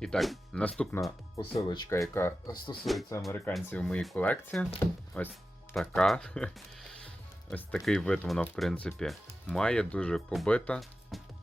І так, наступна посилочка, яка стосується американців в моїй колекції. Ось така. Ось такий вид вона, в принципі, має дуже побита,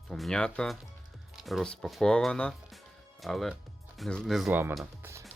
пом'ята, розпакована, але не, зламана.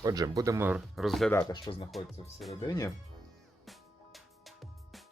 Отже, будемо розглядати, що знаходиться всередині.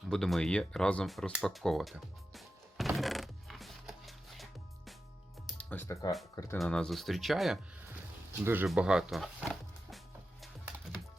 Будемо її разом розпаковувати. Ось така картина нас зустрічає. Дуже багато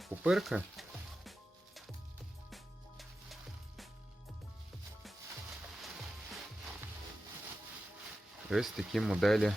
пупирки. Ось такі моделі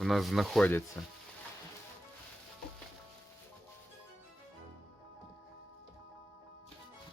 у нас знаходяться.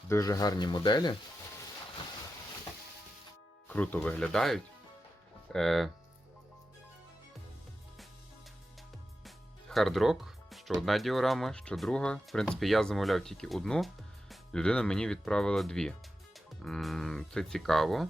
Дуже гарні моделі. Круто виглядають. Е, Rock, що одна діорама, що друга. В принципі, я замовляв тільки одну. Людина мені відправила дві. Це цікаво.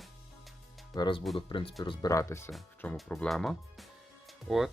Зараз буду, в принципі, розбиратися, в чому проблема. От.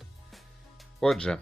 Отже,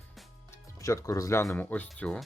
спочатку розглянемо ось цю.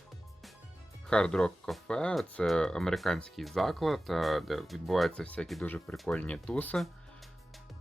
Hard Rock Cafe це американський заклад, е, де відбуваються всякі дуже прикольні туси.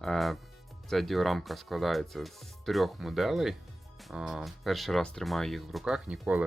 Е, Ця діорамка складається з трьох моделей. Е, Перший раз тримаю їх в руках, ніколи,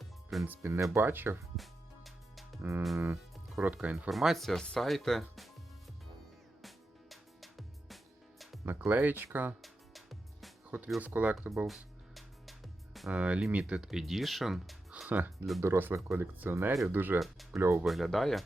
в принципі, не бачив. Коротка інформація, сайти. Наклеєчка Hot Wheels Collectibles. Е, Limited Edition для дорослих колекціонерів. Дуже кльово виглядає.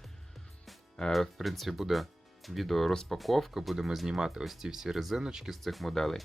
Е, В принципі, буде відео розпаковка. Будемо знімати ось ці всі резиночки з цих моделей.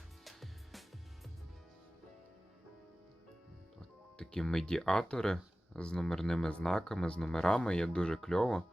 От такі медіатори з номерними знаками, з номерами. Є дуже кльово.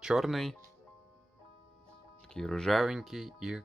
Чорний, такий рожевенький і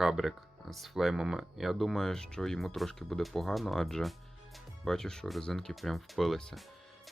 кабрик з флеймами. Я думаю, що йому трошки буде погано, адже бачу, що резинки прям впилися.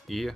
І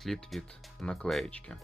слід від наклеєчки.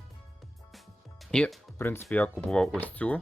І, в принципі, я купував ось цю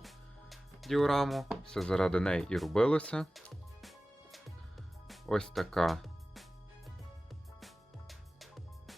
діораму. Все заради неї і робилося. Ось така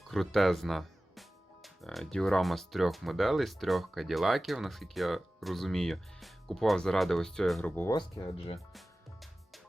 крутезна діорама з трьох моделей, з трьох каділаків, наскільки я розумію. Купував заради ось цієї гробовозки, адже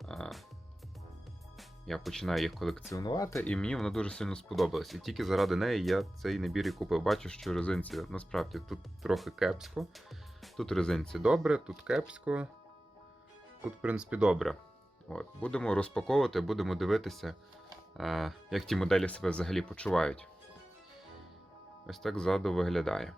а, я починаю їх колекціонувати, і мені вона дуже сильно сподобалась. І тільки заради неї я цей набір і купив. Бачу, що резинці насправді тут трохи кепсько. Тут резинці добре, тут кепсько. Тут, в принципі, добре. От. Будемо розпаковувати, будемо дивитися, е, як ті моделі себе взагалі почувають. Ось так ззаду виглядає.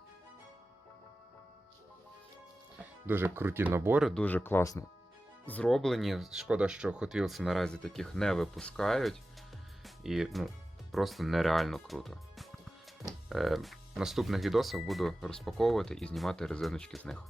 Дуже круті набори, дуже класно зроблені. Шкода, що Hot Wheels наразі таких не випускають. І ну, просто нереально круто. Е, наступних відосах буду розпаковувати і знімати резиночки з них.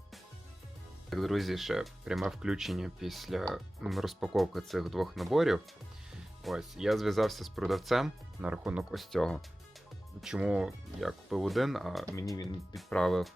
Так, друзі, ще пряме включення після ну, розпаковки цих двох наборів. Ось, я зв'язався з продавцем на рахунок ось цього. Чому я купив один, а мені він відправив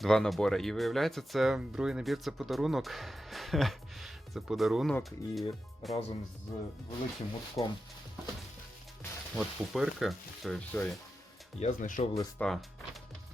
два набори. І виявляється, це другий набір це подарунок. Це подарунок і разом з великим гуртком от пупирки, все, все, я знайшов листа.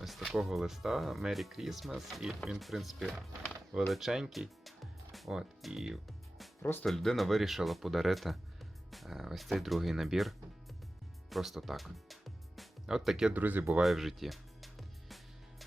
Ось такого листа Merry Christmas. І він, в принципі, величенький. От, І просто людина вирішила подарити е, ось цей другий набір. Просто так. От таке, друзі, буває в житті.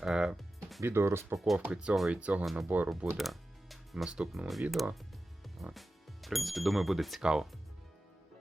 Е, Відео розпаковки цього і цього набору буде в наступному відео. От. В принципі, думаю, буде цікаво.